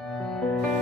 Música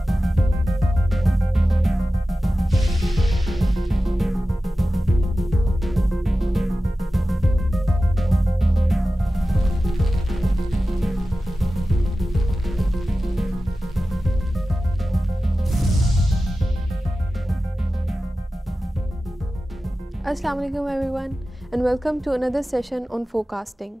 Assalamu alaikum everyone and welcome to another session on forecasting.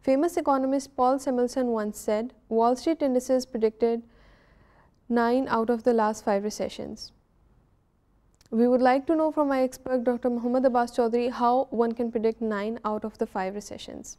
Famous economist Paul Samuelson once said Wall Street indices predicted 9 out of the last 5 recessions. We would like to know from my expert Dr. Muhammad Abbas Chaudhry how one can predict 9 out of the 5 recessions.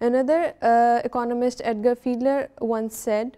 Another uh, economist Edgar Fiedler once said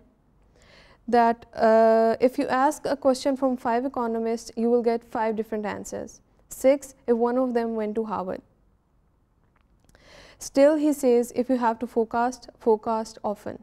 that uh, if you ask a question from 5 economists you will get 5 different answers. 6 if one of them went to Harvard. Still he says if you have to forecast, forecast often.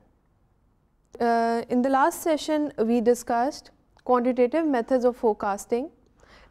Uh, in the last session we discussed quantitative methods of forecasting,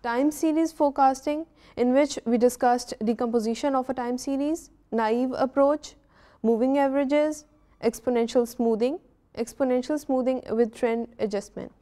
time series forecasting in which we discussed decomposition of a time series, naive approach, moving averages, exponential smoothing, exponential smoothing with trend adjustment.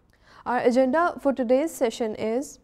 Our agenda for today's session is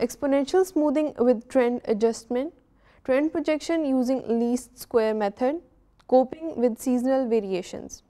exponential smoothing with trend adjustment, trend projection using least square method, coping with seasonal variations.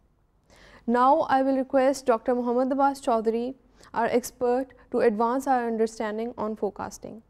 Now, I will request Dr. Muhammad Abbas Chaudhry, our expert, to advance our understanding on forecasting.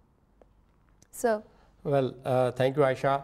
Sir. Well, uh, thank you, Aisha,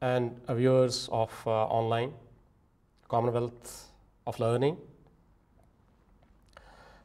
and viewers of uh, online Commonwealth of Learning.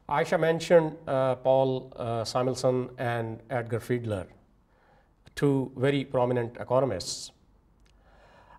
Aisha mentioned uh, Paul uh, Samuelson and Edgar Fiedler, two very prominent economists.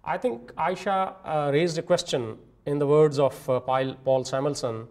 I think Aisha uh, raised a question in the words of uh, Paul Samuelson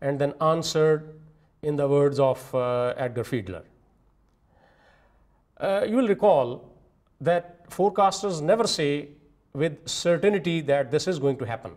and then answered in the words of uh, Edgar Fiedler. Uh, you will recall that forecasters never say with certainty that this is going to happen.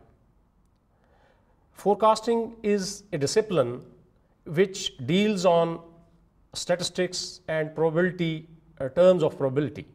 Forecasting is a discipline which deals on statistics and probability uh, terms of probability.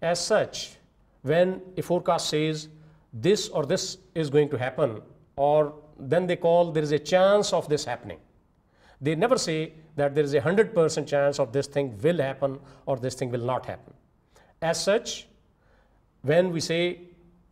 As such, when a forecast says this or this is going to happen or then they call there is a chance of this happening. They never say that there is a 100% chance of this thing will happen or this thing will not happen. As such, when we say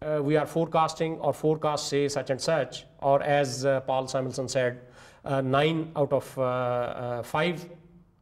uh, we are forecasting or forecast say such and such or as uh, Paul Samuelson said uh, nine out of uh, uh, five,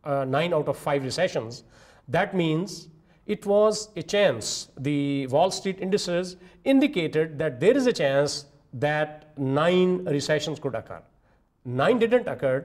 nine out of five recessions, that means it was a chance. The Wall Street indices indicated that there is a chance that nine recessions could occur. Nine didn't occur,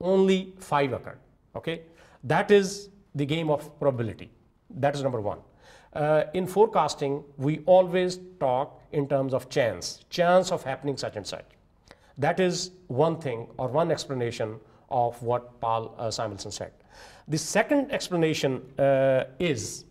only five occurred. Okay, that is the game of probability. That is number one. Uh, in forecasting, we always talk in terms of chance, chance of happening such and such. That is one thing or one explanation of what Paul uh, Samuelson said. The second explanation uh, is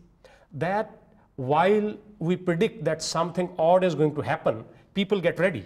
that while we predict that something odd is going to happen, people get ready.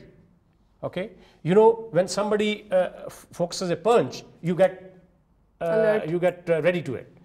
Okay, you know when somebody uh, focuses a punch, you get uh, you get uh, ready to it.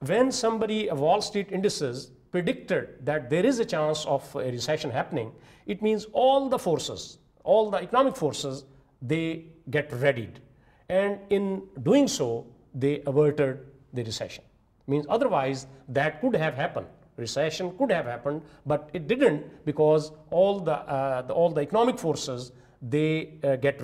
When somebody Wall Street indices predicted that there is a chance of a recession happening, it means all the forces all the economic forces, they get readied. And in doing so, they averted the recession. Means otherwise, that could have happened. Recession could have happened, but it didn't because all the, uh, the all the economic forces, they uh, get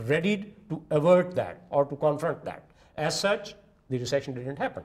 readied to avert that or to confront that. As such, the recession didn't happen.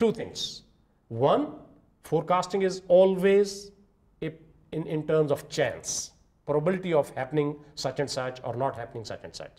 Two things. One, forecasting is always in, in terms of chance probability of happening such and such or not happening such and such.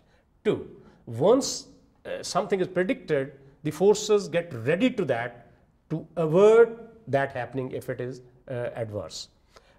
Two, once uh, something is predicted, the forces get ready to that to avert that happening if it is uh, adverse.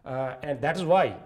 Uh, and that is why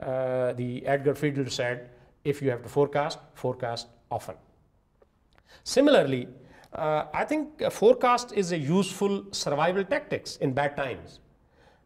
uh, the Edgar Fiedler said, if you have to forecast, forecast often. Similarly, uh, I think forecast is a useful survival tactics in bad times.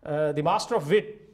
Uh, the master of wit,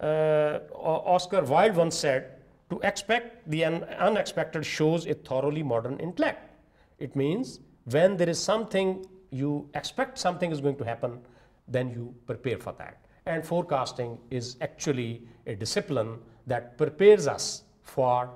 Oscar Wilde once said, to expect the un unexpected shows a thoroughly modern intellect. It means when there is something you expect something is going to happen, then you prepare for that. And forecasting is actually a discipline that prepares us for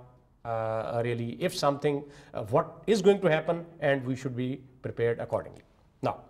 uh, really if something, uh, what is going to happen, and we should be prepared accordingly. Now,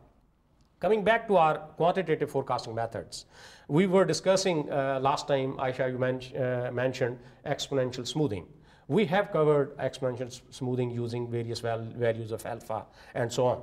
coming back to our quantitative forecasting methods, we were discussing uh, last time, Aisha, you men uh, mentioned exponential smoothing. We have covered exponential smoothing using various val values of alpha and so on.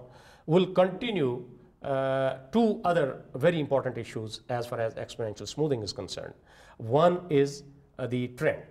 We'll continue uh, two other very important issues as far as exponential smoothing is concerned. One is uh, the trend.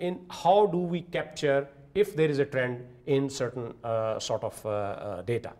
In how do we capture if there is a trend in certain uh, sort of uh, uh, data,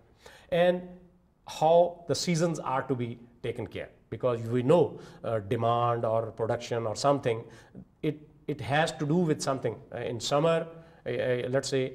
and how the seasons are to be taken care. Because we know uh, demand or production or something, it it has to do with something. Uh, in summer, uh, uh, let's say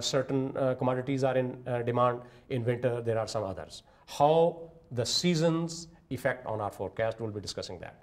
certain commodities are in demand. In winter, there are some others how the seasons effect on our forecast. We'll be discussing that.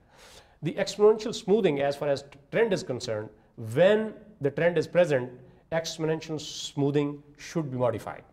The exponential smoothing as far as trend is concerned, when the trend is present, exponential smoothing should be modified.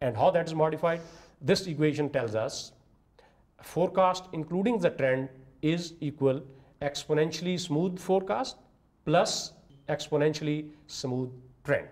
And how that is modified? This equation tells us forecast including the trend is equal exponentially smooth forecast plus exponentially smooth trend.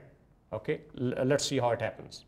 Okay, L let's see how it happens.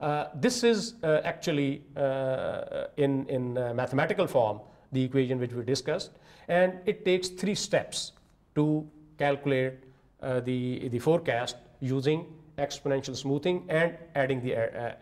Uh, this is uh, actually uh, in, in mathematical form the equation which we discussed and it takes three steps to calculate the, the forecast using exponential smoothing and adding, the,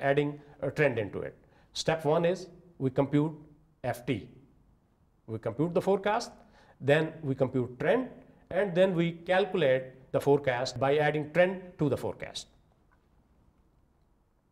adding a trend into it. Step one is we compute FT. We compute the forecast, then we compute trend, and then we calculate the forecast by adding trend to the forecast.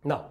Now,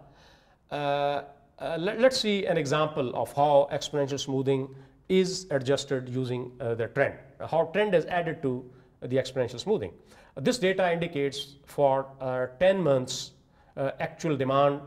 uh, uh, let, us see an example of how exponential smoothing is adjusted using uh, the trend, how trend is added to the exponential smoothing. This data indicates for uh, 10 months uh, actual demand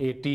AT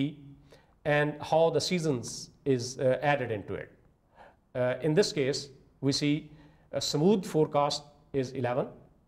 and how the seasons is uh, added into it. in this case, we see a smooth forecast is 11,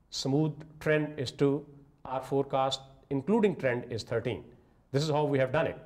smooth trend is 2, our forecast including trend is 13. This is how we have done it.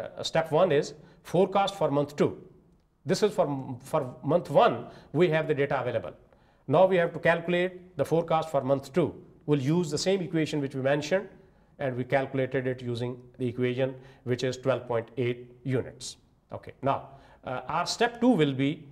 Uh, step one is forecast for month two. This is for, for month one, we have the data available. Now we have to calculate the forecast for month two. We'll use the same equation which we mentioned and we calculated it using the equation which is 12.8 units. Okay, now uh, our step two will be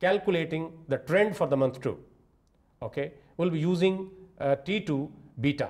calculating the trend for the month two. Okay, we'll be using uh, T2 beta.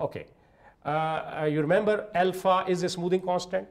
Okay, uh, you remember alpha is a smoothing constant.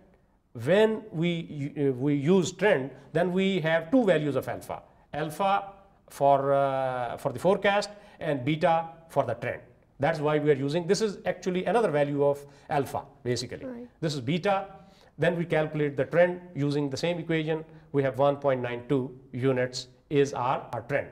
When we, uh, we use trend, then we have two values of alpha. Alpha for, uh, for the forecast and beta for the trend. That's why we are using, this is actually another value of alpha, basically. Right. This is beta. Then we calculate the trend using the same equation. We have 1.92 units is our, our trend.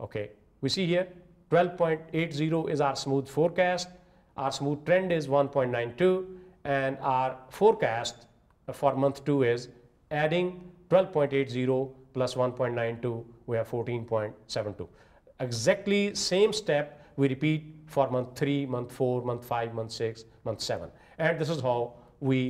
Okay, we see here 12.80 is our smooth forecast our smooth trend is 1.92 and our forecast for month 2 is adding 12.80 plus 1.92 we have 14.72 exactly same step we repeat for month 3 month 4 month 5 month 6 month 7 and this is how we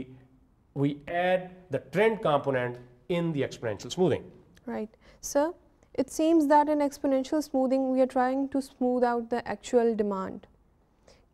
we add the trend component in the exponential smoothing. Right. Sir it seems that in exponential smoothing we are trying to smooth out the actual demand.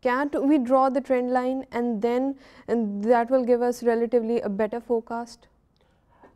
Can't we draw the trend line and then and that will give us relatively a better forecast?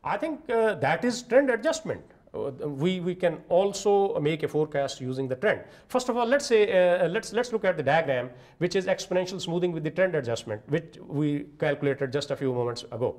I think uh, that is trend adjustment. Uh, we, we can also make a forecast using the trend. First of all, let's say, uh, let's, let's look at the diagram, which is exponential smoothing with the trend adjustment, which we calculated just a few moments ago.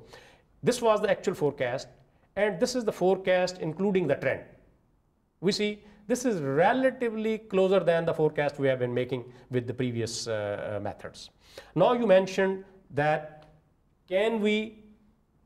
This was the actual forecast, and this is the forecast including the trend. We see this is relatively closer than the forecast we have been making with the previous uh, uh, methods. Now you mentioned that can we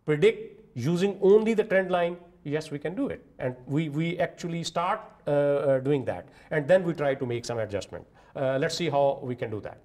predict using only the trend line? Yes, we can do it. And we, we actually start uh, uh, doing that. And then we try to make some adjustment. Uh, let's see how we can do that.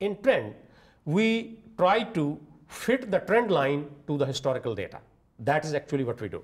In trend, we try to fit the trend line to the historical data. That is actually what we do.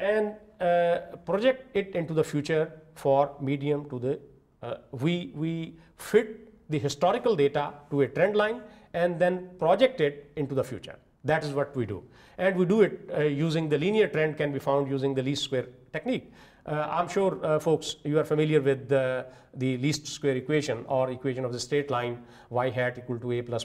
And uh, project it into the future for medium to the, uh, we, we fit the historical data to a trend line and then project it into the future. That is what we do. And we do it uh, using the linear trend can be found using the least square technique. Uh, I'm sure uh, folks you are familiar with the, least square equation or equation of the straight line y hat equal to a plus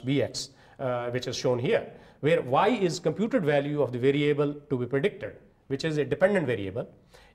bx uh, which is shown here where y is computed value of the variable to be predicted which is a dependent variable.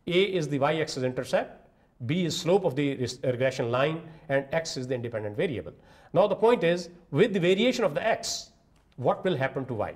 A is the y-axis intercept, B is slope of the regression line, and x is the independent variable. Now the point is, with the variation of the x, what will happen to y?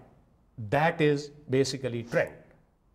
That is basically trend.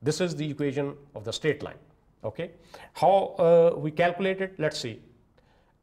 This is the equation of the straight line. Okay, how uh, we calculate it? Let's see.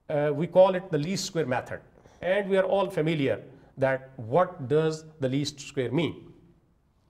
Uh, we call it the least square method, and we are all familiar that what does the least square mean?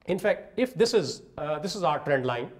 In fact, if this is, uh, this is our trend line,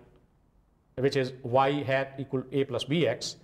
which is y hat equal a plus bx,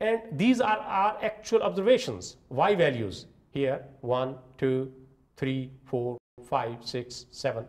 and these are our actual observations, y values here, 1, 2, 3, 4, 5, 6, 7.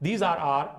These are our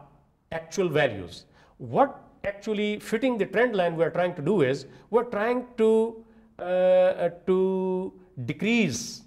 actual values. What actually fitting the trend line we're trying to do is, we're trying to, uh, uh, to decrease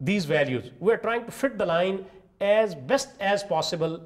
these values. We're trying to fit the line as best as possible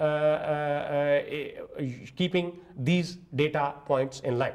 uh, uh, uh, keeping these data points in line.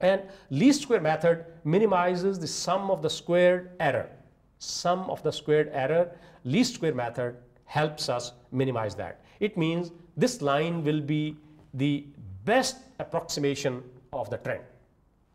And least square method minimizes the sum of the squared error. Sum of the squared error, least square method helps us minimize that. It means this line will be the best approximation of the trend,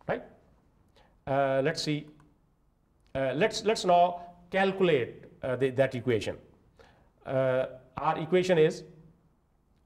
right? Uh, let's see. Uh, let's let's now calculate uh, the, that equation. our equation is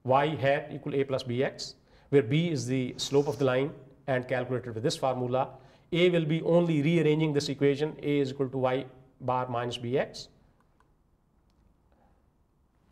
y hat equal a plus bx, where b is the slope of the line and calculated with this formula. a will be only rearranging this equation, a is equal to y bar minus bx.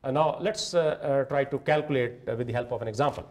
Uh, now let's uh, uh, try to calculate uh, with the help of an example.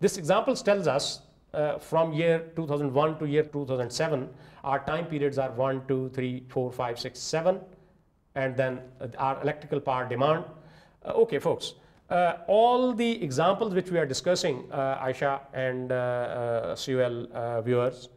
This example tells us uh, from year 2001 to year 2007, our time periods are 1, 2, 3, 4, 5, 6, 7, and then uh, our electrical power demand. okay, folks, uh, all the examples which we are discussing, uh, Aisha and uh, uh, uh, viewers,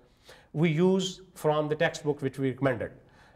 we use from the textbook which we recommended.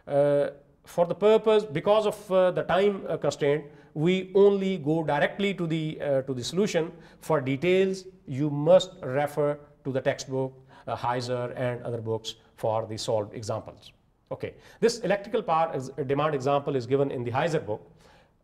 Uh, for the purpose, because of the time constraint, we only go directly to the, to the solution. For details, you must refer to the textbook, Heizer and other books for the solved examples. Okay, this electrical power is, demand example is given in the Heizer book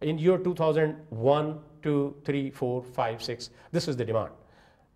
in year 2001, 2, 3, 4, 5, 6. This is the demand.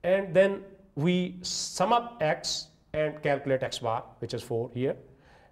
And then we sum up x and calculate x bar, which is 4 here,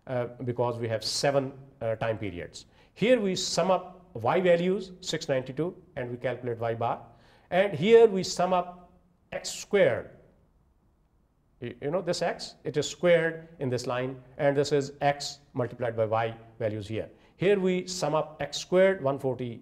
uh, because we have 7 uh, time periods. Here we sum up y values, 692, and we calculate y bar. And here we sum up x squared. You know this x, it is squared in this line, and this is x multiplied by y values here. Here we sum up x squared 140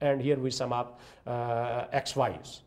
and here we sum up uh, xy's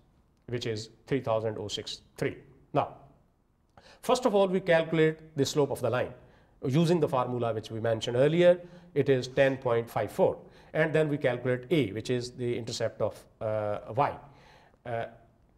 which is 3063. Now, first of all we calculate the slope of the line using the formula which we mentioned earlier it is 10.54 and then we calculate a which is the intercept of uh, y uh,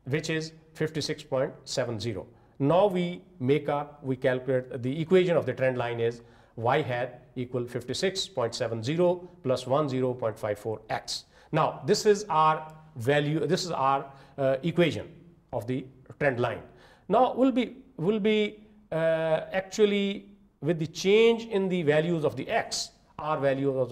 which is 56.70. Now we make up, we calculate the equation of the trend line is y hat equal 56.70 plus 10.54x. Now, this is our value, this is our uh, equation of the trend line. Now, we'll be, will be uh, actually with the change in the values of the x, our values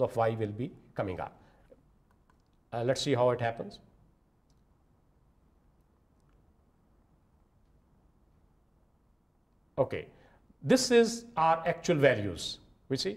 of y will be coming up. Uh, let's see how it happens. Okay, this is our actual values, we see.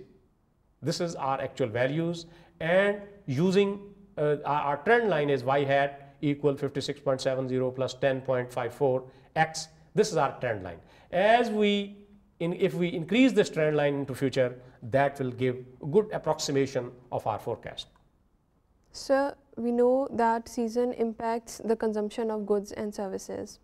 This is our actual values and using uh, our, our, trend line is y hat equal 56.70 plus 10.54 x. This is our trend line. As we in, if we increase this trend line into future, that will give good approximation of our forecast. Sir, we know that season impacts the consumption of goods and services.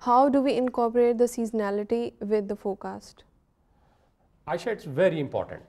How do we incorporate the seasonality with the forecast? Aisha, it's very important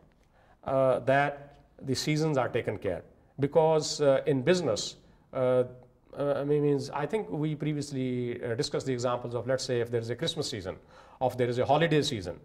uh, that the seasons are taken care because uh, in business, uh, uh I mean, means I think we previously uh, discussed the examples of let's say if there is a Christmas season, if there is a holiday season,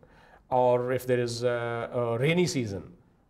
or if there is a, a rainy season,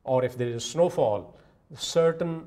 or if there is snowfall, certain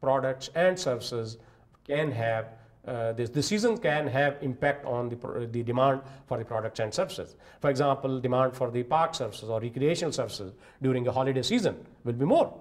products and services can have uh, this, the season can have impact on the, the demand for the products and services. For example, demand for the park services or recreational services during a holiday season will be more.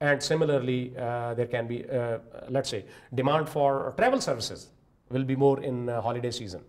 And similarly, uh, there can be, uh, let's say, demand for travel services will be more in holiday season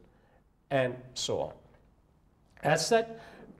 and so on. As such,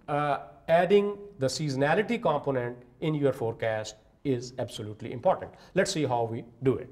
uh, adding the seasonality component in your forecast is absolutely important. Let's see how we do it.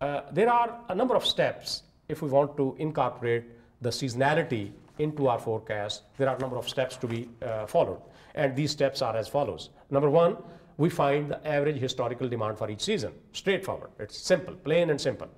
Uh, there are a number of steps if we want to incorporate the seasonality into our forecast. There are a number of steps to be uh, followed, and these steps are as follows. Number one, we find the average historical demand for each season. Straightforward. It's simple, plain and simple.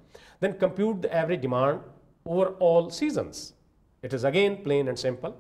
Then compute the average demand over all seasons. It is again plain and simple.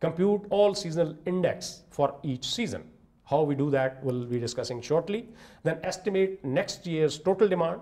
Compute all seasonal index for each season. How we do that we'll be discussing shortly. Then estimate next year's total demand.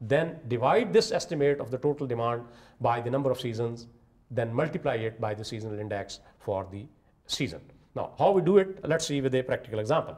Then divide this estimate of the total demand by the number of seasons. Then multiply it by the seasonal index for the season. Now, how we do it, let's see with a practical example.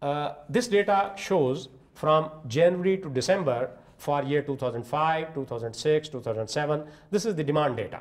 Uh, this data shows from January to December for year 2005, 2006, 2007. This is the demand data.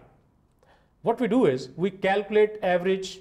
What we do is we calculate average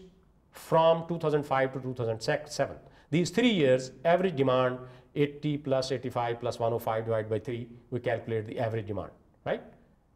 from 2005 to 2007. These three years, average demand 80 plus 85 plus 105 divided by 3, we calculate the average demand, right?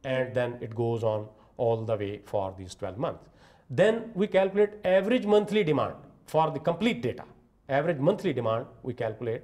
And then it goes on all the way for these 12 months. Then we calculate average monthly demand for the complete data. Average monthly demand we calculate,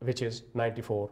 which is 94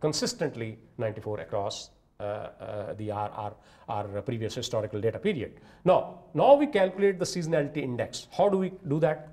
consistently 94 across uh, uh, the our, our, our, previous historical data period. Now, now we calculate the seasonality index. How do we do that?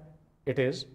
It is,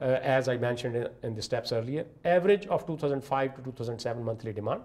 uh, as I mentioned in, in, the steps earlier, average of 2005 to 2007 monthly demand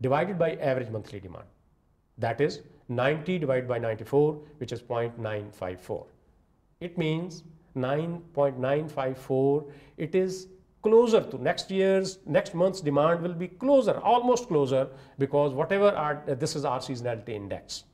divided by average monthly demand. That is 90 divided by 94, which is 0.954. It means 9.954, it is closer to next year's next month's demand will be closer almost closer because whatever our uh, this is our seasonality index.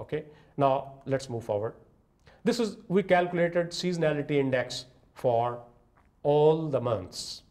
Okay? Now let's move forward. This is we calculated seasonality index for all the months.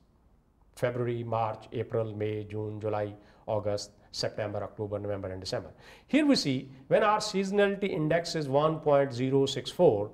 February march april may june july august september october november and december. Here we see when our seasonality index is 1.064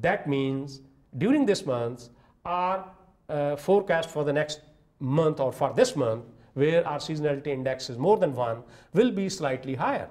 that means during this month our uh, forecast for the next month or for this month where our seasonality index is more than 1 will be slightly higher.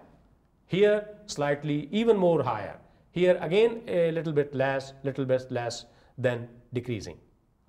Here slightly even more higher. Here again a little bit less, little bit less than decreasing.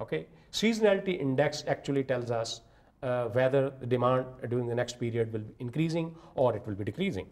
Okay. Seasonality index actually tells us uh, whether the demand during the next period will be increasing or it will be decreasing.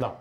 Now,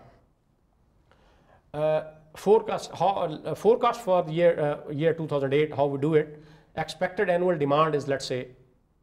uh, forecast, how, uh, forecast for the year, uh, year 2008, how we do it, expected annual demand is let's say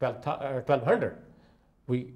12, uh, 1200 we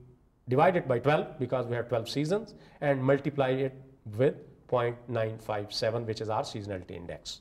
divide it by 12 because we have 12 seasons and multiply it with 0.957 which is our seasonality index.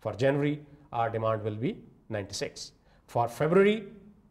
For january our demand will be 96 for february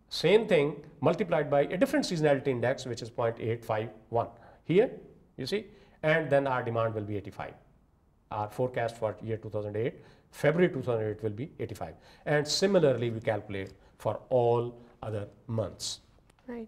same thing multiplied by a different seasonality index which is 0.851 here you see and then our demand will be 85 our forecast for year 2008 February 2008 will be 85. And similarly, we calculate for all other months. Right.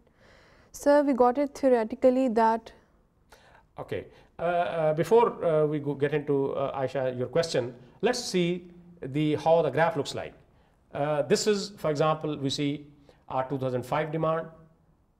Sir, we got it theoretically that. Okay. Uh, uh, before uh, we go get into uh, Aisha, your question, let's see the how the graph looks like. Uh, this is, for example, we see our 2005 demand.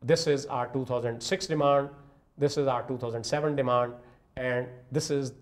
This is our 2006 demand. This is our 2007 demand, and this is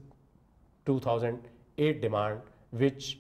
2008 demand which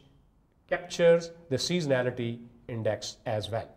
captures the seasonality index as well.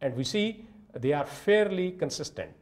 And we see they are fairly consistent.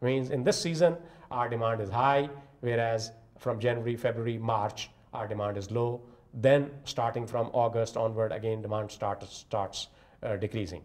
Means in this season, our demand is high, whereas from January, February, March, our demand is low. Then starting from August onward, again demand start, starts uh, decreasing.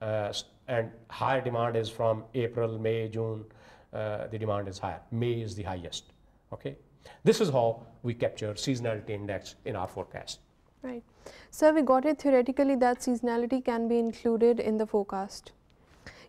Uh, and higher demand is from April, May, June, uh, the demand is higher. May is the highest. Okay, This is how we capture seasonality index in our forecast. Right. So we got it theoretically that seasonality can be included in the forecast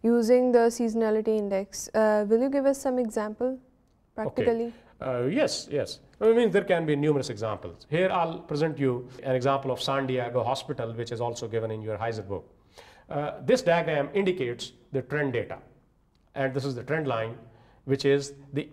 using the seasonality index. Uh, will you give us some example practically? Okay. Uh, yes, yes. I mean, there can be numerous examples. Here I'll present you an example of San Diego Hospital, which is also given in your Heizer book. Uh, this diagram indicates the trend data. And this is the trend line, which is the,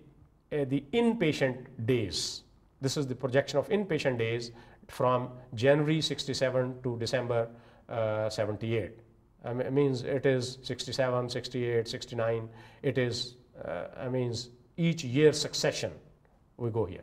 uh, the inpatient days. This is the projection of inpatient days from January 67 to December uh, 78. I mean, it means it is 67, 68, 69. It is, uh, I means each year succession we go here.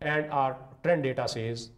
And our trend data says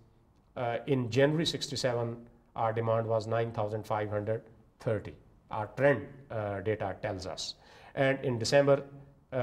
uh, in January 67, our demand was 9,530. Our trend uh, data tells us. And in December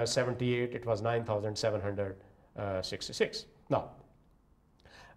78, it was 9,766. Now,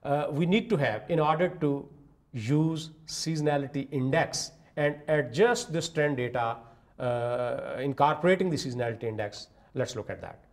uh, we need to have, in order to use seasonality index and adjust this trend data, uh, incorporating the seasonality index, let's look at that.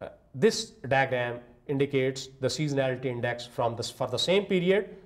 Uh, this diagram indicates the seasonality index from this for the same period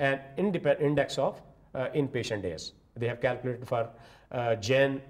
and index of uh, inpatient days. They have calculated for uh, Jan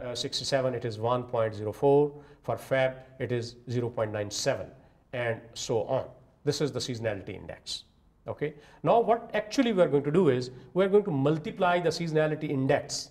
uh, 67 it is 1.04, for Feb it is 0.97 and so on. This is the seasonality index. Okay. Now what actually we are going to do is we are going to multiply the seasonality index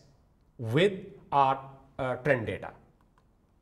with our uh, trend data.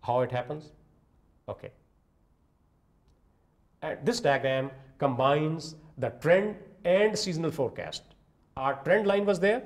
How it happens? Okay. And this diagram combines the trend and seasonal forecast. Our trend line was there.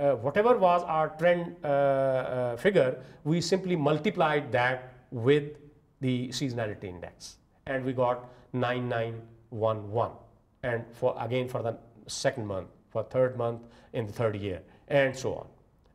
Uh, whatever was our trend uh, uh, figure, we simply multiplied that with the seasonality index. And we got 9911 and for again for the second month for third month in the third year and so on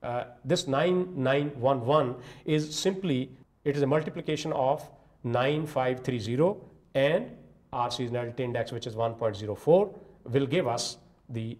uh, this 9911 is simply it is a multiplication of 9530 and our seasonality index which is 1.04 will give us the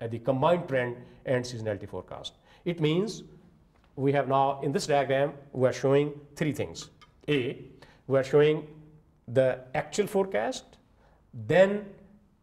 uh, the combined trend and seasonality forecast it means we have now in this diagram we are showing three things a we are showing the actual forecast, then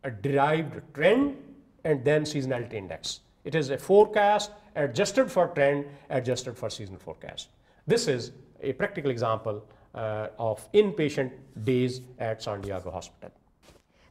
a derived trend, and then seasonality index. It is a forecast adjusted for trend, adjusted for seasonal forecast. This is a practical example uh, of inpatient days at San Diego Hospital.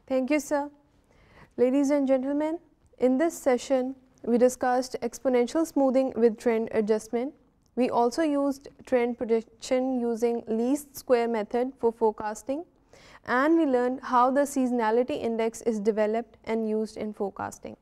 Thank you, sir. Ladies and gentlemen, in this session, we discussed exponential smoothing with trend adjustment we also used trend prediction using least square method for forecasting and we learned how the seasonality index is developed and used in forecasting.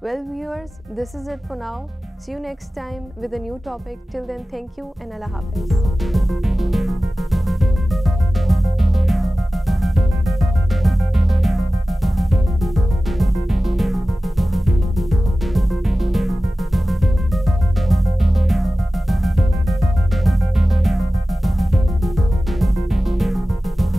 Well viewers, this is it for now. See you next time with a new topic. Till then, thank you and Allah Hafiz.